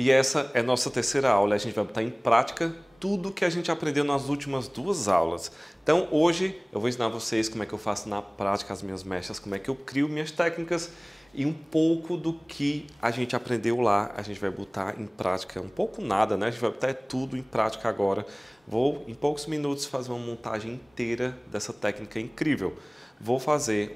E essa é nossa terceira aula. A gente vai botar em prática tudo que a gente aprendeu nas últimas duas aulas. Então hoje eu vou ensinar vocês como é que eu faço na prática as minhas mechas, como é que eu crio minhas técnicas e um pouco do que a gente aprendeu lá, a gente vai botar em prática. Um pouco nada, né? A gente vai botar tudo em prática agora. Vou, em poucos minutos, fazer uma montagem inteira dessa técnica incrível. Vou fazer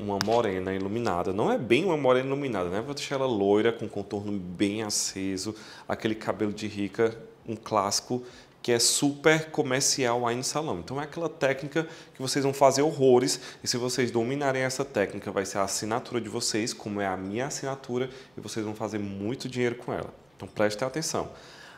uma morena iluminada. Não é bem uma morena iluminada, né? Vou deixar ela loira, com contorno bem aceso, aquele cabelo de rica, um clássico que é super comercial aí no salão. Então é aquela técnica que vocês vão fazer horrores e se vocês dominarem essa técnica vai ser a assinatura de vocês, como é a minha assinatura, e vocês vão fazer muito dinheiro com ela. Então prestem atenção.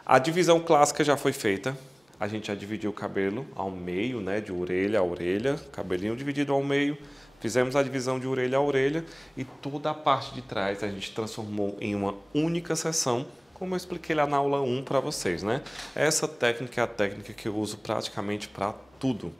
A divisão clássica já foi feita. A gente já dividiu o cabelo ao meio, né, de orelha a orelha, cabelinho dividido ao meio. Fizemos a divisão de orelha a orelha e toda a parte de trás a gente transformou em uma única seção como eu expliquei lá na aula 1 para vocês, né? Essa técnica é a técnica que eu uso praticamente para tudo.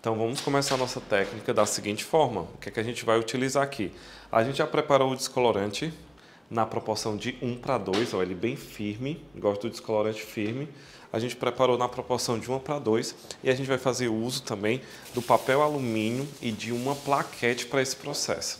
Então vamos começar a nossa técnica da seguinte forma. O que é que a gente vai utilizar aqui? A gente já preparou o descolorante na proporção de 1 para 2, ó, ele bem firme, gosto do descolorante firme. A gente preparou na proporção de 1 para 2 e a gente vai fazer uso também do papel alumínio e de uma plaquete para esse processo.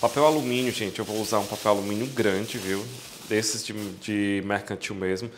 Papel alumínio, gente, eu vou usar um papel alumínio grande, viu? Desses de, de mercantil mesmo.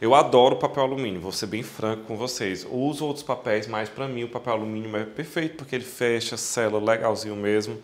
Eu adoro papel alumínio, vou ser bem franco com vocês. Eu uso outros papéis, mas para mim o papel alumínio é perfeito porque ele fecha, sela legalzinho mesmo.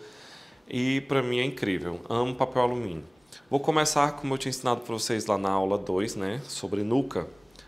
E para mim é incrível. Amo papel alumínio. Vou começar como eu tinha ensinado para vocês lá na aula 2, né, sobre nuca.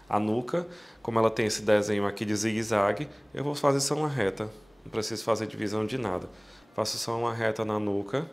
A nuca, como ela tem esse desenho aqui de zigue-zague, eu vou fazer só uma reta. Não preciso fazer divisão de nada. Faço só uma reta na nuca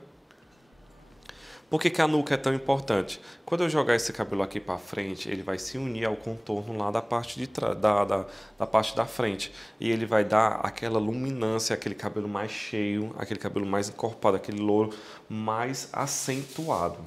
por que, que, a nuca é tão importante? Quando eu jogar esse cabelo aqui para frente, ele vai se unir ao contorno lá da parte, de da, da, da, parte da frente. E ele vai dar aquela luminância, aquele cabelo mais cheio, aquele cabelo mais encorpado, aquele louro mais acentuado.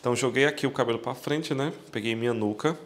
Então joguei aqui o cabelo para frente, né? Peguei minha nuca,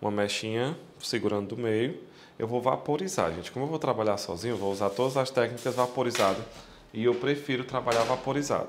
uma mechinha segurando do meio. Eu vou vaporizar, gente. Como eu vou trabalhar sozinho, eu vou usar todas as técnicas vaporizadas. E eu prefiro trabalhar vaporizado.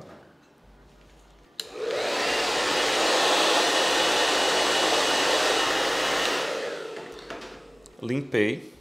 Limpei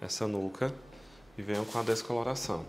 essa nuca e venho com a descoloração.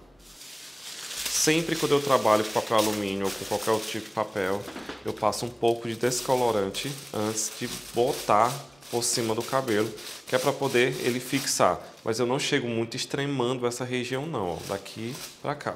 Sempre quando eu trabalho com papel alumínio ou com qualquer outro tipo de papel, eu passo um pouco de descolorante antes de botar por cima do cabelo, que é para poder ele fixar. Mas eu não chego muito extremando essa região não, ó, daqui para cá.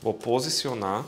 Vou posicionar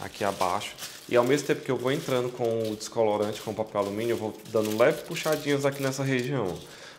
aqui abaixo e ao mesmo tempo que eu vou entrando com o descolorante, com o papel alumínio, eu vou dando leve puxadinhas aqui nessa região,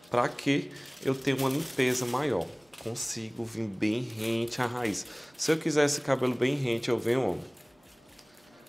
para que eu tenha uma limpeza maior. Consigo vir bem rente à raiz. Se eu quiser esse cabelo bem rente, eu venho ó,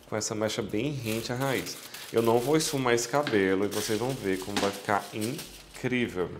com essa mecha bem rente à raiz. Eu não vou esfumar esse cabelo e vocês vão ver como vai ficar incrível.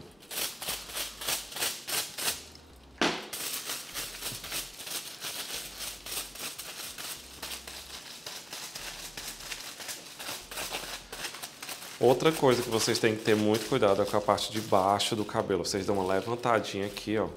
Outra coisa que vocês têm que ter muito cuidado é com a parte de baixo do cabelo. Vocês dão uma levantadinha aqui, ó,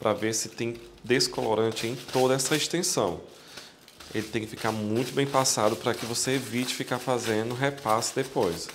para ver se tem descolorante em toda essa extensão. Ele tem que ficar muito bem passado para que você evite ficar fazendo repasse depois.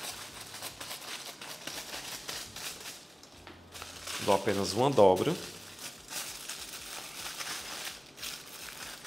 Dou apenas uma dobra.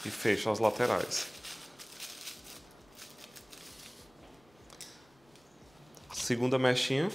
E fecho as laterais. Segunda mechinha,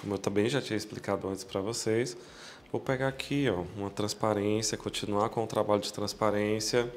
como eu também já tinha explicado antes para vocês, vou pegar aqui ó, uma transparência, continuar com o trabalho de transparência,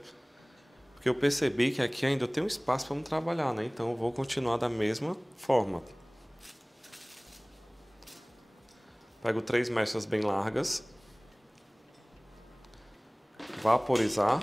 porque eu percebi que aqui ainda tem um espaço para trabalhar, né? então eu vou continuar da mesma forma. Pego três mechas bem largas, vaporizar.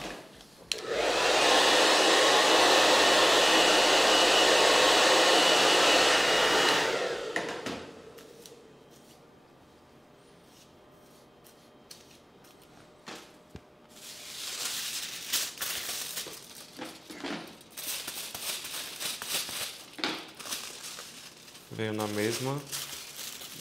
venho na mesma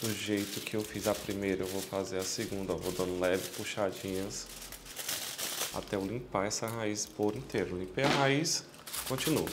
do jeito que eu fiz a primeira, eu vou fazer a segunda, vou dando leve puxadinhas até eu limpar essa raiz por inteiro. Limpei a raiz, continuo.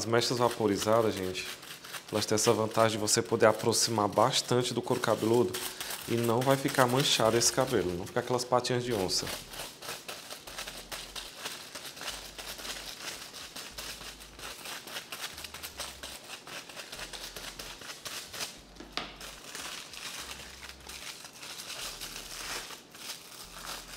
As mechas vaporizadas, gente, elas têm essa vantagem de você poder aproximar bastante do couro cabeludo e não vai ficar manchado esse cabelo, não ficar aquelas patinhas de onça.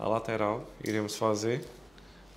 A lateral iremos fazer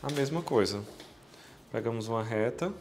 a mesma coisa. Pegamos uma reta.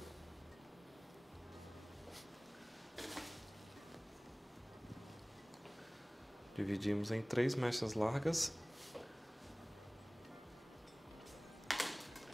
Dividimos em três mechas largas.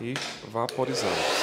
E vaporizamos.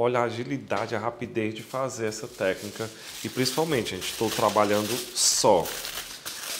Olha a agilidade, a rapidez de fazer essa técnica. E principalmente, gente, estou trabalhando só.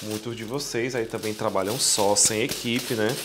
Muitos de vocês aí também trabalham só, sem equipe, né?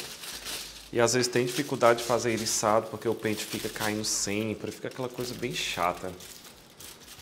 E às vezes tem dificuldade de fazer eriçado porque o pente fica caindo sempre, fica aquela coisa bem chata.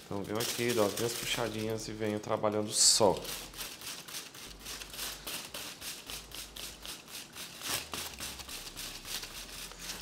Então venho aqui, dou as minhas puxadinhas e venho trabalhando só.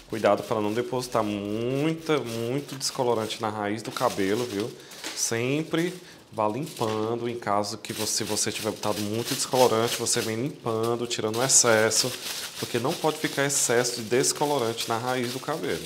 Cuidado para não depositar muita, muito descolorante na raiz do cabelo, viu? Sempre vá limpando em caso que você, você tiver botado muito descolorante, você vem limpando, tirando o excesso, porque não pode ficar excesso de descolorante na raiz do cabelo.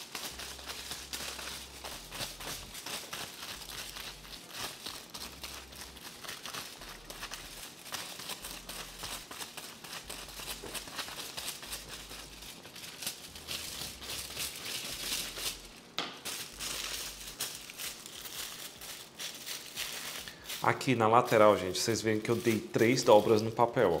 Aqui na lateral, gente, vocês veem que eu dei três dobras no papel. Ó.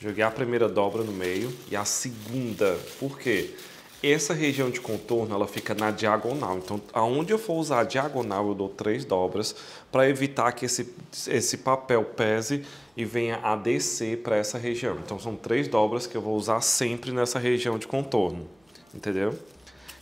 Joguei a primeira dobra no meio e a segunda. Por quê? Essa região de contorno ela fica na diagonal. Então, aonde eu for usar a diagonal, eu dou três dobras para evitar que esse, esse papel pese e venha a descer para essa região. Então, são três dobras que eu vou usar sempre nessa região de contorno. Entendeu?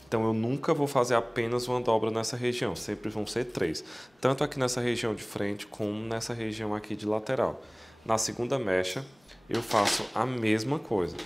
Então eu nunca vou fazer apenas uma dobra nessa região, sempre vão ser três. Tanto aqui nessa região de frente, como nessa região aqui de lateral. Na segunda mecha, eu faço a mesma coisa.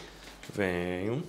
Venho,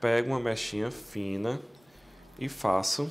pego uma mechinha fina e faço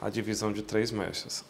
a divisão de três mechas.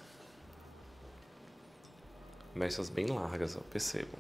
Mechas bem largas, ó, percebam.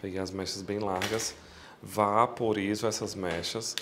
Peguei as mechas bem largas vaporizo essas mechas.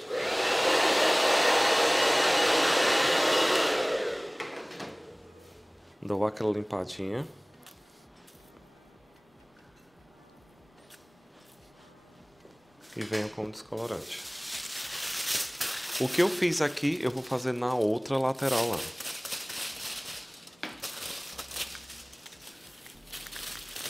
Dou aquela limpadinha. E venho com o descolorante. O que eu fiz aqui, eu vou fazer na outra lateral lá.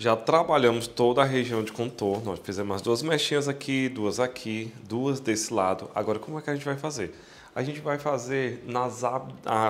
Já trabalhamos toda a região de contorno. Nós fizemos as duas mechinhas aqui, duas aqui, duas desse lado. Agora, como é que a gente vai fazer? A gente vai fazer nas,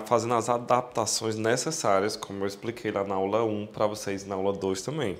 fazendo as adaptações necessárias, como eu expliquei lá na aula 1 para vocês na aula 2 também.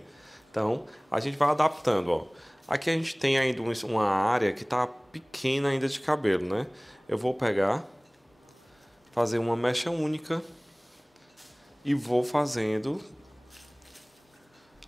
Então, a gente vai adaptando. Ó. Aqui a gente tem ainda uma área que está pequena ainda de cabelo, né? Eu vou pegar, fazer uma mecha única e vou fazendo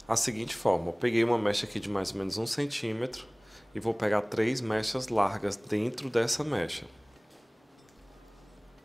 a seguinte forma. Eu peguei uma mecha aqui de mais ou menos um centímetro e vou pegar três mechas largas dentro dessa mecha.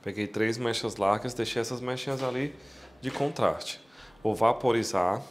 Peguei três mechas largas, deixei essas mechinhas ali de contraste. Vou vaporizar.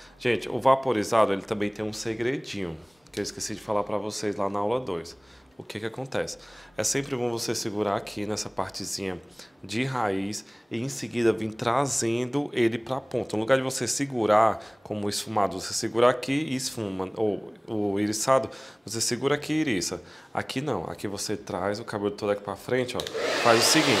Gente, o vaporizado ele também tem um segredinho que eu esqueci de falar para vocês lá na aula 2 o que, que acontece? É sempre bom você segurar aqui nessa partezinha de raiz e em seguida vir trazendo ele para a ponta. No lugar de você segurar como esfumado, você segura aqui e esfuma, ou o iriçado, você segura aqui e iriça. Aqui não, aqui você traz o cabelo todo aqui para frente, ó, faz o seguinte.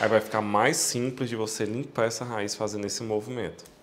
Aí vai ficar mais simples de você limpar essa raiz fazendo esse movimento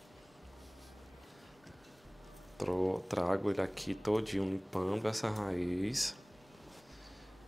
trago ele aqui todinho limpando essa raiz.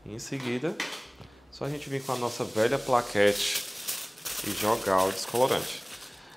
em seguida, só a gente vir com a nossa velha plaquete e jogar o descolorante.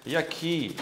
E aqui,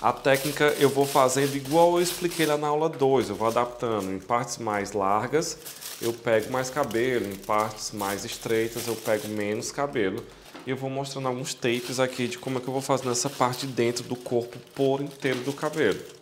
a técnica eu vou fazendo igual eu expliquei lá na aula 2. Eu vou adaptando em partes mais largas, eu pego mais cabelo, em partes mais estreitas eu pego menos cabelo. E eu vou mostrando alguns tapes aqui de como é que eu vou fazer nessa parte dentro do corpo por inteiro do cabelo.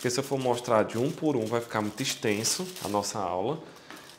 Porque se eu for mostrar de um por um, vai ficar muito extenso a nossa aula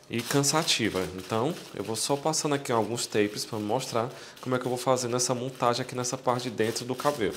e cansativa. Então, eu vou só passando aqui alguns tapes para mostrar como é que eu vou fazer essa montagem aqui nessa parte de dentro do cabelo.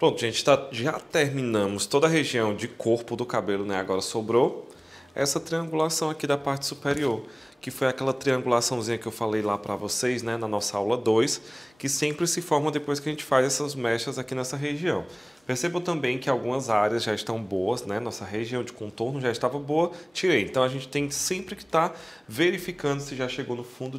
Pronto, gente, tá, já terminamos toda a região de corpo do cabelo, né? Agora sobrou essa triangulação aqui da parte superior, que foi aquela triangulaçãozinha que eu falei lá para vocês, né, na nossa aula 2, que sempre se forma depois que a gente faz essas mechas aqui nessa região. Percebam também que algumas áreas já estão boas, né? Nossa região de contorno já estava boa, tirei. Então a gente tem sempre que estar tá verificando se já chegou no fundo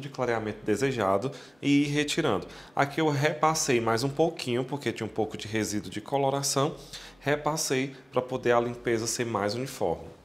de clareamento desejado e ir retirando. Aqui eu repassei mais um pouquinho, porque tinha um pouco de resíduo de coloração. Repassei para poder a limpeza ser mais uniforme.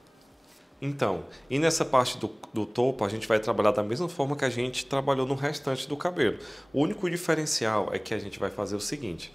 Então, e nessa parte do, do, topo, a gente vai trabalhar da mesma forma que a gente trabalhou no restante do cabelo. O único diferencial é que a gente vai fazer o seguinte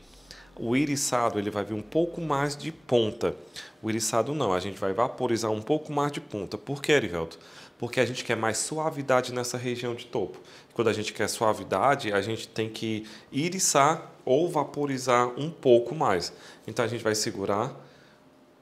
o iriçado ele vai vir um pouco mais de ponta. O iriçado não, a gente vai vaporizar um pouco mais de ponta. Por que, Erivelto? Porque a gente quer mais suavidade nessa região de topo. Quando a gente quer suavidade, a gente tem que iriçar ou vaporizar um pouco mais. Então a gente vai segurar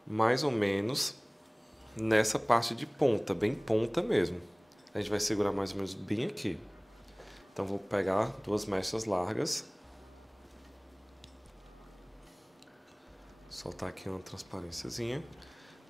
mais ou menos nessa parte de ponta, bem ponta mesmo. A gente vai segurar mais ou menos bem aqui. Então vou pegar duas mechas largas soltar aqui uma transparênciazinha.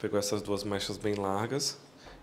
Pegou essas duas mechas bem largas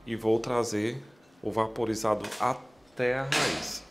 e vou trazer o vaporizado até a raiz.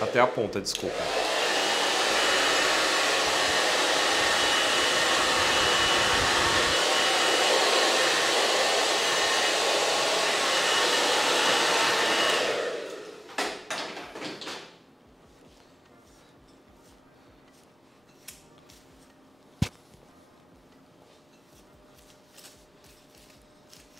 Até a ponta, desculpa.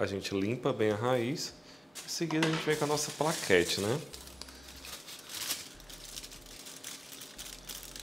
a gente limpa bem a raiz. Em seguida a gente vem com a nossa plaquete, né?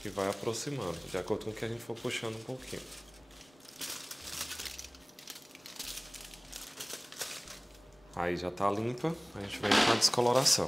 e vai aproximando, de acordo com o que a gente for puxando um pouquinho. Aí já está limpa, a gente vem com a descoloração.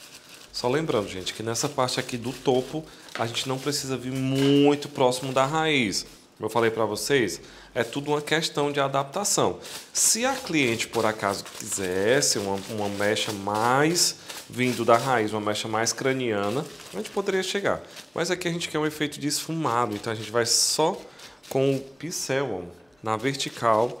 Só lembrando, gente, que nessa parte aqui do topo, a gente não precisa vir muito próximo da raiz. Como eu falei para vocês, é tudo uma questão de adaptação. Se a cliente, por acaso, quisesse uma, uma mecha mais vindo da raiz, uma mecha mais craniana, a gente poderia chegar. Mas aqui a gente quer um efeito de esfumado, então a gente vai só com o pincel na vertical,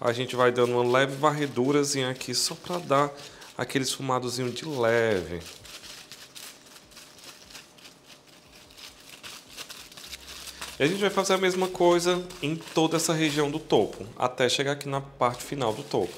a gente vai dando uma leve varredurazinha aqui só para dar aquele esfumadozinho de leve. E a gente vai fazer a mesma coisa em toda essa região do topo, até chegar aqui na parte final do topo.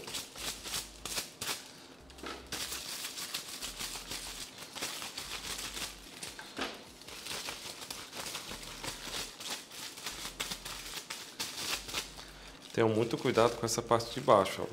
Tenham muito cuidado com essa parte de baixo, ó.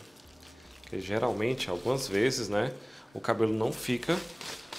Porque geralmente, algumas vezes, né, o cabelo não fica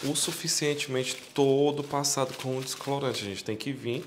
o suficientemente todo passado com o descolorante. A gente tem que vir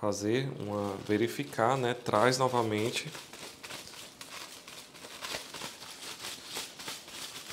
fazer uma verificar, né? Traz novamente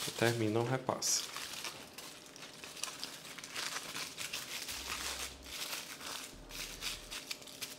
e termina o repasse.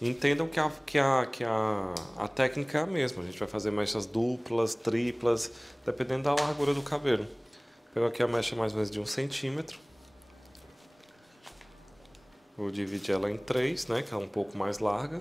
Entendam que a, que, a, que a, a técnica é a mesma. A gente vai fazer mechas duplas, triplas, dependendo da largura do cabelo. Pego aqui a mecha mais ou menos de um centímetro. Vou dividir ela em três, né, que é um pouco mais larga.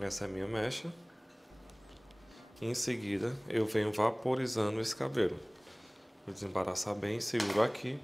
Essa é a minha mecha. Em seguida, eu venho vaporizando esse cabelo. Vou desembaraçar bem, seguro aqui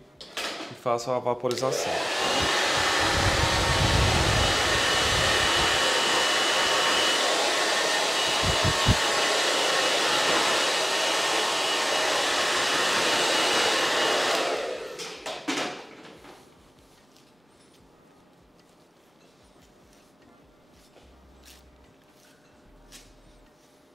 e faço a vaporização.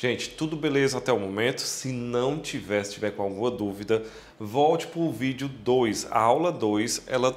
Gente, tudo beleza até o momento? Se não tiver, se tiver com alguma dúvida, volte para o vídeo 2. A aula 2, ela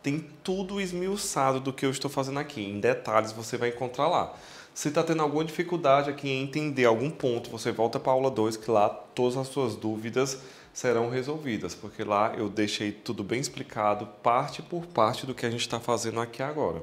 tem tudo esmiuçado do que eu estou fazendo aqui. Em detalhes você vai encontrar lá. Se está tendo alguma dificuldade aqui em entender algum ponto, você volta para a aula 2, que lá todas as suas dúvidas serão resolvidas, porque lá eu deixei tudo bem explicado, parte por parte do que a gente está fazendo aqui agora.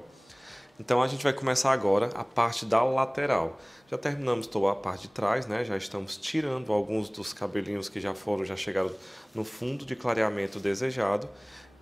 Então a gente vai começar agora a parte da lateral. Já terminamos a parte de trás, né? Já estamos tirando alguns dos cabelinhos que já foram, já chegaram no fundo de clareamento desejado.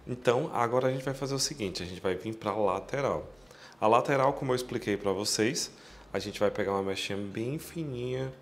Então, agora a gente vai fazer o seguinte, a gente vai vir para a lateral. A lateral, como eu expliquei para vocês, a gente vai pegar uma mechinha bem fininha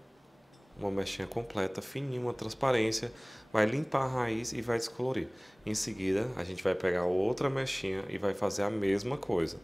uma mechinha completa, fininha, uma transparência, vai limpar a raiz e vai descolorir. Em seguida, a gente vai pegar outra mechinha e vai fazer a mesma coisa.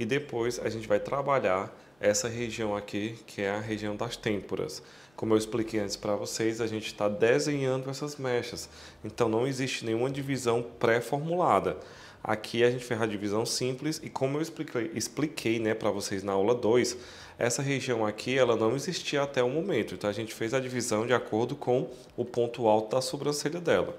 E depois a gente vai trabalhar essa região aqui, que é a região das têmporas. Como eu expliquei antes para vocês, a gente está desenhando essas mechas. Então não existe nenhuma divisão pré-formulada. Aqui a gente fez a divisão simples e como eu expliquei, expliquei né, para vocês na aula 2, essa região aqui ela não existia até o momento. Então a gente fez a divisão de acordo com o ponto alto da sobrancelha dela.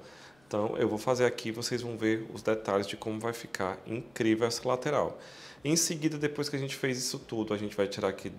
Então eu vou fazer aqui, vocês vão ver os detalhes de como vai ficar incrível essa lateral. Em seguida, depois que a gente fez isso tudo, a gente vai tirar aqui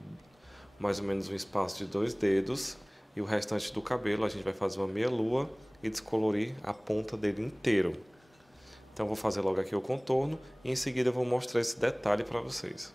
mais ou menos um espaço de dois dedos e o restante do cabelo a gente vai fazer uma meia lua e descolorir a ponta dele inteiro. Então vou fazer logo aqui o contorno e em seguida eu vou mostrar esse detalhe para vocês.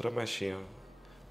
Outra mechinha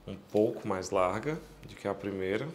um pouco mais larga do que a primeira.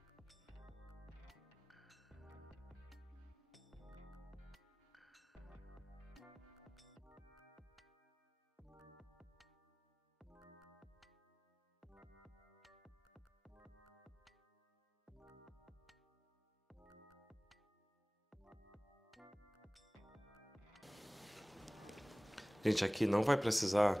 Gente, aqui não vai precisar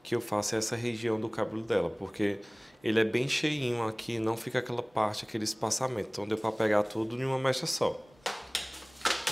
que eu faça essa região do cabelo dela, porque ele é bem cheinho aqui, não fica aquela parte, aquele espaçamento. Então deu para pegar tudo em uma mecha só.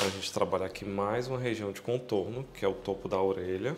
a gente trabalha aqui mais uma região de contorno, que é o topo da orelha.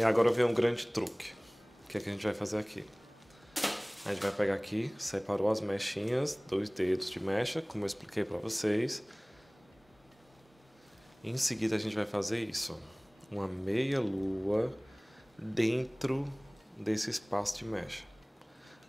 E agora vem um grande truque. O que, é que a gente vai fazer aqui? A gente vai pegar aqui, separou as mechinhas, dois dedos de mecha, como eu expliquei para vocês. Em seguida a gente vai fazer isso, uma meia lua dentro desse espaço de mecha.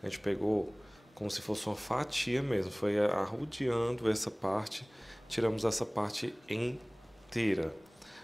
A gente pegou como se fosse uma fatia mesmo, foi arrodeando essa parte, tiramos essa parte inteira.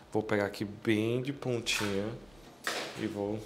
Vou pegar aqui bem de pontinha e vou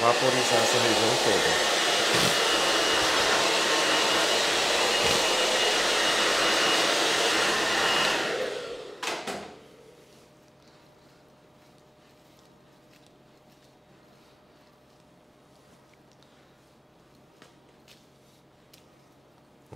vaporizar essa região toda.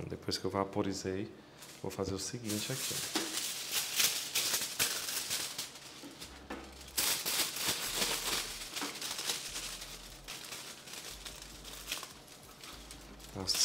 depois que eu vaporizei, vou fazer o seguinte aqui.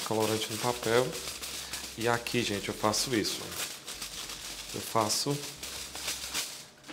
Descolorante no papel. E aqui, gente, eu faço isso. Eu faço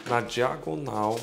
na diagonal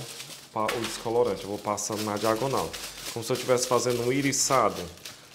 o descolorante. Eu vou passando na diagonal. Como se eu estivesse fazendo um iriçado.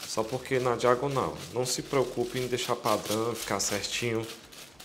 Só porque na diagonal. Não se preocupe em deixar padrão, ficar certinho.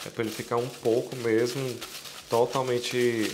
É para ele ficar um pouco mesmo, totalmente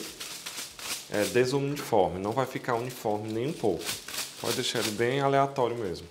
é, desuniforme. Não vai ficar uniforme nem um pouco. Pode deixar ele bem aleatório mesmo.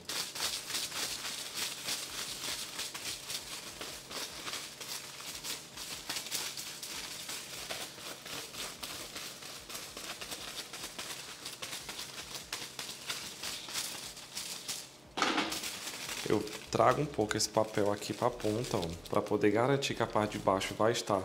eu trago um pouco esse papel aqui para a ponta, para poder garantir que a parte de baixo vai estar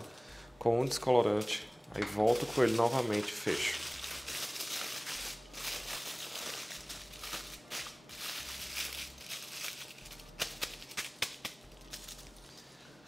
com o descolorante. Aí volto com ele novamente e fecho.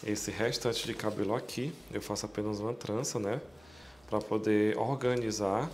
esse restante de cabelo aqui. Eu faço apenas uma trança, né? Para poder organizar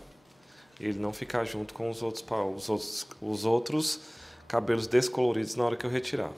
ele não ficar junto com os outros, os outros, os outros cabelos descoloridos na hora que eu retirar.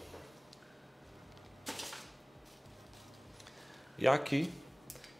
E aqui,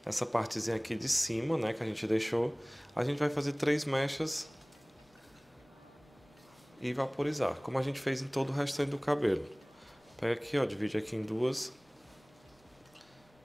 essa partezinha aqui de cima, né, que a gente deixou, a gente vai fazer três mechas e vaporizar, como a gente fez em todo o restante do cabelo. Pega aqui, ó, divide aqui em duas.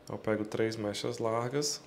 Eu pego três mechas largas.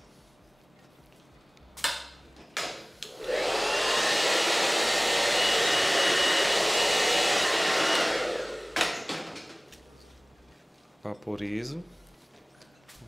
Vaporizo.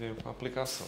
Venho com a aplicação.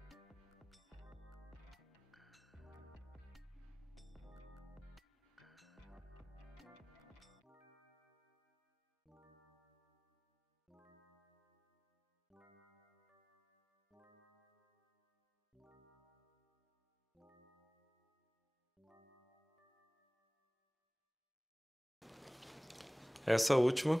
Essa última,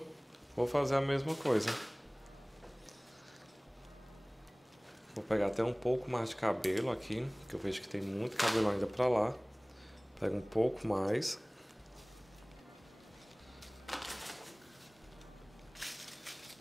vou fazer a mesma coisa. Vou pegar até um pouco mais de cabelo aqui, que eu vejo que tem muito cabelo ainda para lá. Pego um pouco mais.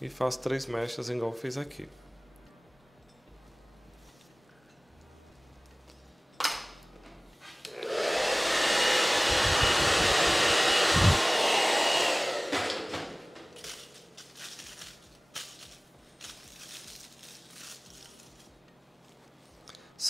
E faço três mechas igual eu fiz aqui.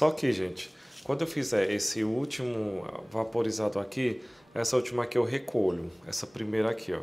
Só que, gente, quando eu fizer esse último vaporizado aqui, essa última aqui eu recolho, essa primeira aqui, ó.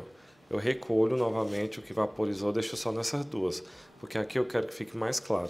Eu recolho novamente o que vaporizou, deixo só nessas duas, porque aqui eu quero que fique mais claro.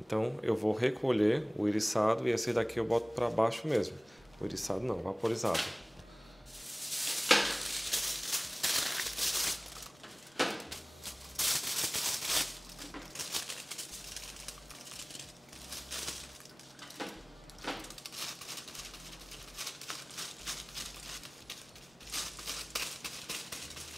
Então eu vou recolher o iriçado e esse daqui eu boto para baixo mesmo. O iriçado não, vaporizado.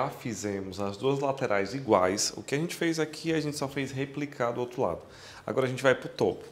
Já fizemos as duas laterais iguais. O que a gente fez aqui, a gente só fez replicar do outro lado. Agora a gente vai para o topo.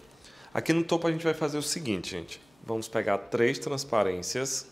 Aqui no topo a gente vai fazer o seguinte, gente. Vamos pegar três transparências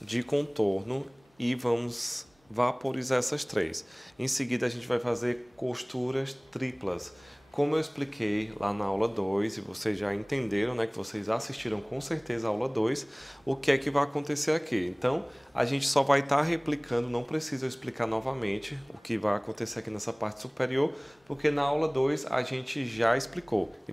de contorno e vamos vaporizar essas três. Em seguida a gente vai fazer costuras triplas. Como eu expliquei lá na aula 2, e vocês já entenderam, né, que vocês assistiram com certeza a aula 2, o que é que vai acontecer aqui. Então, a gente só vai estar tá replicando, não precisa explicar novamente o que vai acontecer aqui nessa parte superior, porque na aula 2 a gente já explicou. E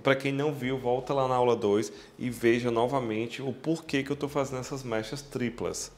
para quem não viu, volta lá na aula 2 e veja novamente o porquê que eu estou fazendo essas mechas triplas.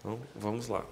Então, vamos lá.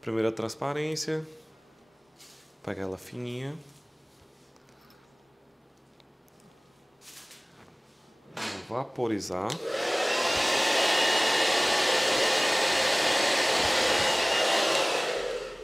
Primeira transparência. Pega ela fininha. Vaporizar.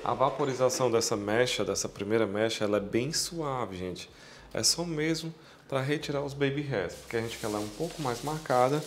A vaporização dessa mecha, dessa primeira mecha, ela é bem suave, gente. É só mesmo para retirar os baby hairs, porque a gente quer ela um pouco mais marcada.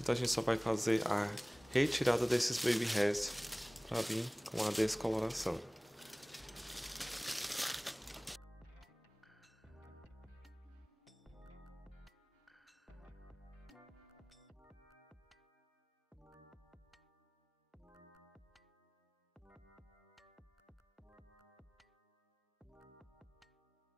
Então a gente só vai fazer a retirada desses baby hairs para vir com a descoloração.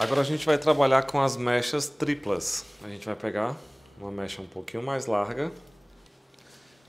Agora a gente vai trabalhar com as mechas triplas. A gente vai pegar uma mecha um pouquinho mais larga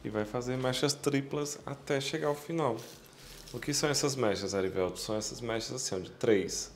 e vai fazer mechas triplas até chegar ao final. O que são essas mechas, Arivelto? São essas mechas assim, de três.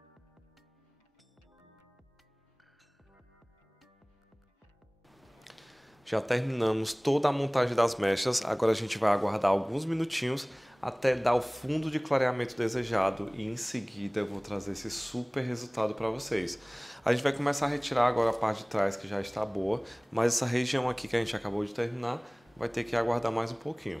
Já terminamos toda a montagem das mechas, agora a gente vai aguardar alguns minutinhos até dar o fundo de clareamento desejado e em seguida eu vou trazer esse super resultado para vocês. A gente vai começar a retirar agora a parte de trás que já está boa, mas essa região aqui que a gente acabou de terminar vai ter que aguardar mais um pouquinho.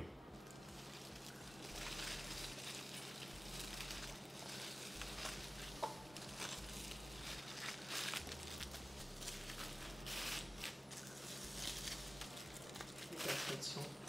그렇죠?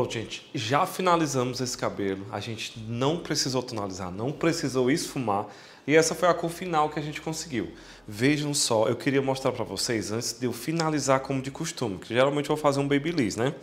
Pronto, gente, já finalizamos esse cabelo. A gente não precisou tonalizar, não precisou esfumar. E essa foi a cor final que a gente conseguiu. Vejam só, eu queria mostrar para vocês antes de eu finalizar como de costume, que geralmente eu vou fazer um babyliss, né?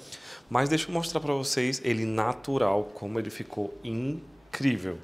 Mas deixa eu mostrar para vocês ele natural, como ele ficou incrível.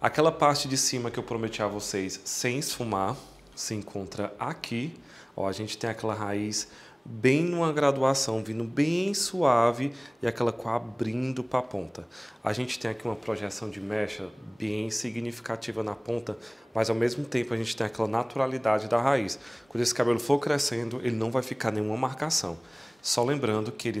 Aquela parte de cima que eu prometi a vocês sem esfumar se encontra aqui. Ó, a gente tem aquela raiz bem numa graduação, vindo bem suave e aquela cor abrindo para a ponta. A gente tem aqui uma projeção de mecha bem significativa na ponta, mas ao mesmo tempo a gente tem aquela naturalidade da raiz. Quando esse cabelo for crescendo, ele não vai ficar nenhuma marcação. Só lembrando que ele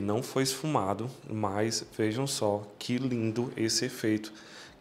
não foi esfumado, mas vejam só que lindo esse efeito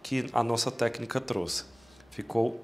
que a nossa técnica trouxe. Ficou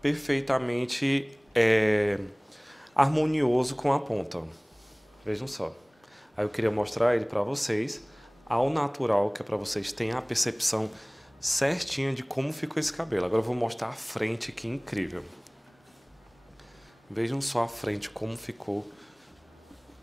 perfeitamente é, harmonioso com a ponta. Vejam só. Aí eu queria mostrar ele para vocês ao natural, que é para vocês terem a percepção certinha de como ficou esse cabelo. Agora eu vou mostrar a frente, que incrível. Vejam só a frente como ficou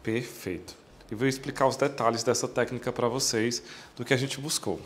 perfeito. E vou explicar os detalhes dessa técnica para vocês do que a gente buscou.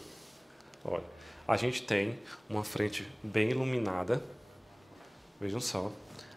Olha, a gente tem uma frente bem iluminada. Vejam só,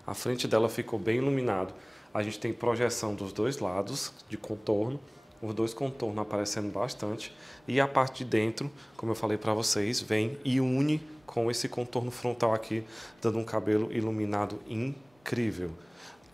a frente dela ficou bem iluminado a gente tem projeção dos dois lados de contorno, os dois contornos aparecendo bastante. E a parte de dentro, como eu falei para vocês, vem e une com esse contorno frontal aqui, dando um cabelo iluminado incrível.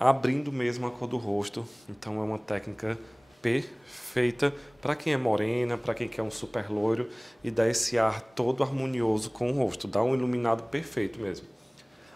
Abrindo mesmo a cor do rosto, então é uma técnica perfeita para quem é morena, para quem quer um super loiro e dá esse ar todo harmonioso com o rosto, dá um iluminado perfeito mesmo.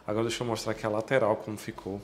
Agora deixa eu mostrar aqui a lateral como ficou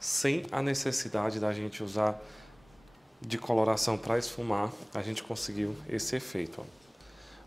sem a necessidade da gente usar de coloração para esfumar, a gente conseguiu esse efeito. Ó.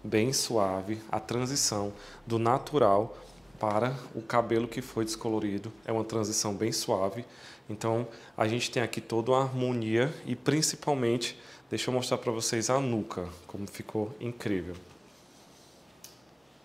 Bem suave, a transição do natural para o cabelo que foi descolorido. É uma transição bem suave. Então, a gente tem aqui toda a harmonia e principalmente, deixa eu mostrar para vocês a nuca, como ficou incrível.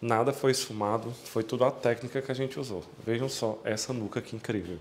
Nada foi esfumado, foi tudo a técnica que a gente usou. Vejam só essa nuca que incrível.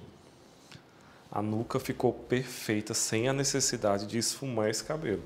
A nuca ficou perfeita, sem a necessidade de esfumar esse cabelo.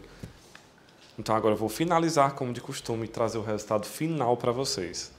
Então agora eu vou finalizar como de costume e trazer o resultado final para vocês.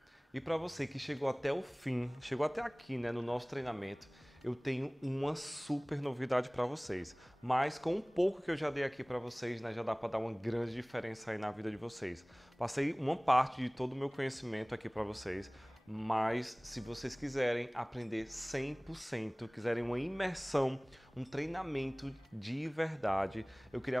E para você que chegou até o fim, chegou até aqui, né, no nosso treinamento, eu tenho uma super novidade para vocês. Mas com um pouco que eu já dei aqui para vocês, né, já dá para dar uma grande diferença aí na vida de vocês. Passei uma parte de todo o meu conhecimento aqui para vocês, mas se vocês quiserem aprender 100%, quiserem uma imersão, um treinamento de verdade, eu queria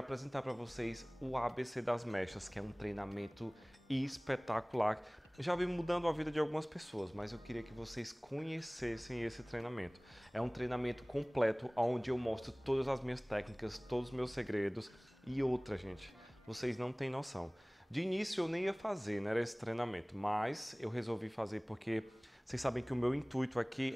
apresentar para vocês o ABC das mechas, que é um treinamento espetacular já vem mudando a vida de algumas pessoas, mas eu queria que vocês conhecessem esse treinamento. É um treinamento completo onde eu mostro todas as minhas técnicas, todos os meus segredos e outra, gente. Vocês não têm noção. De início eu nem ia fazer, né, esse treinamento, mas eu resolvi fazer porque vocês sabem que o meu intuito aqui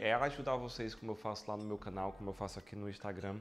é ajudar vocês, como eu faço lá no meu canal, como eu faço aqui no Instagram.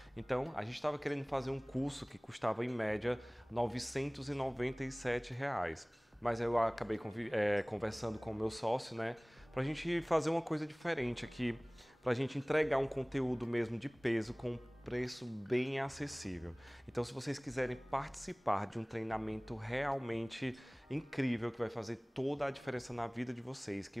Então, a gente estava querendo fazer um curso que custava em média 997 reais mas eu acabei é, conversando com o meu sócio, né, para a gente fazer uma coisa diferente aqui, para a gente entregar um conteúdo mesmo de peso com um preço bem acessível. Então, se vocês quiserem participar de um treinamento realmente incrível que vai fazer toda a diferença na vida de vocês, que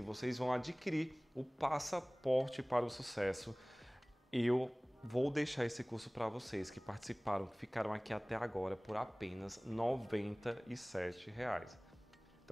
vocês vão adquirir o passaporte para o sucesso, eu vou deixar esse curso para vocês que participaram, que ficaram aqui até agora por apenas 97 reais.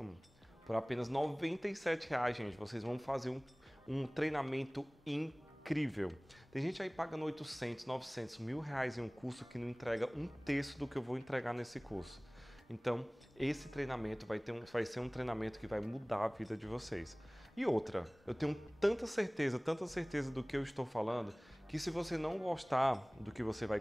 Então, por apenas 97 reais, gente, vocês vão fazer um, um treinamento incrível. Tem gente aí pagando 800, 900, mil reais em um curso que não entrega um terço do que eu vou entregar nesse curso. Então, esse treinamento vai, ter um, vai ser um treinamento que vai mudar a vida de vocês. E outra, eu tenho tanta certeza, tanta certeza do que eu estou falando, que se você não gostar do que você vai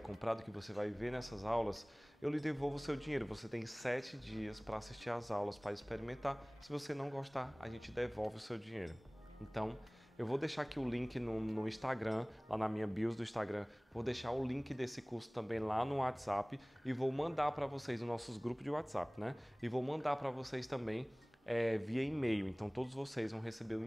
comprar, do que você vai ver nessas aulas, eu lhe devolvo o seu dinheiro. Você tem sete dias para assistir às aulas, para experimentar. Se você não gostar, a gente devolve o seu dinheiro. Então, eu vou deixar aqui o link no, no, Instagram, lá na minha bios do Instagram. Vou deixar o link desse curso também lá no WhatsApp e vou mandar para vocês nos nossos grupos de WhatsApp, né? E vou mandar para vocês também é, via e-mail. Então todos vocês vão receber um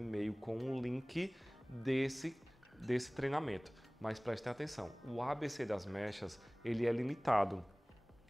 e-mail com o link desse desse treinamento. Mas prestem atenção, o ABC das mechas ele é limitado.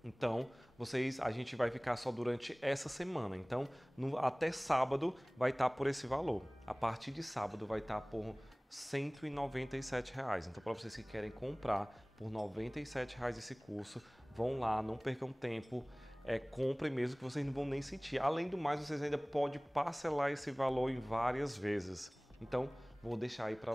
Então, vocês, a gente vai ficar só durante essa semana. Então, no, até sábado vai estar tá por esse valor. A partir de sábado vai estar tá por 197 reais. Então, para vocês que querem comprar por 97 reais esse curso, vão lá, não percam tempo. É, comprem mesmo que vocês não vão nem sentir. Além do mais, vocês ainda podem parcelar esse valor em várias vezes. Então, Vou deixar aí para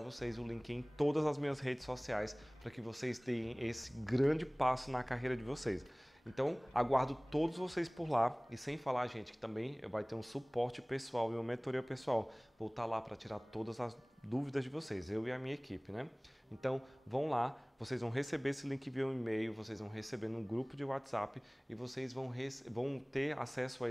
vocês o link em todas as minhas redes sociais para que vocês tenham esse grande passo na carreira de vocês. Então, aguardo todos vocês por lá e sem falar, gente, que também vai ter um suporte pessoal e uma mentoria pessoal. Vou estar lá para tirar todas as dúvidas de vocês, eu e a minha equipe, né? Então, vão lá, vocês vão receber esse link via e-mail, vocês vão receber no grupo de WhatsApp e vocês vão, vão ter acesso a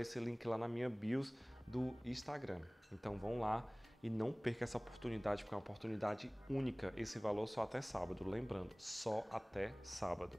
esse link lá na minha bios do Instagram. Então, vão lá e não perca essa oportunidade, porque é uma oportunidade única. Esse valor só até sábado, lembrando, só até sábado.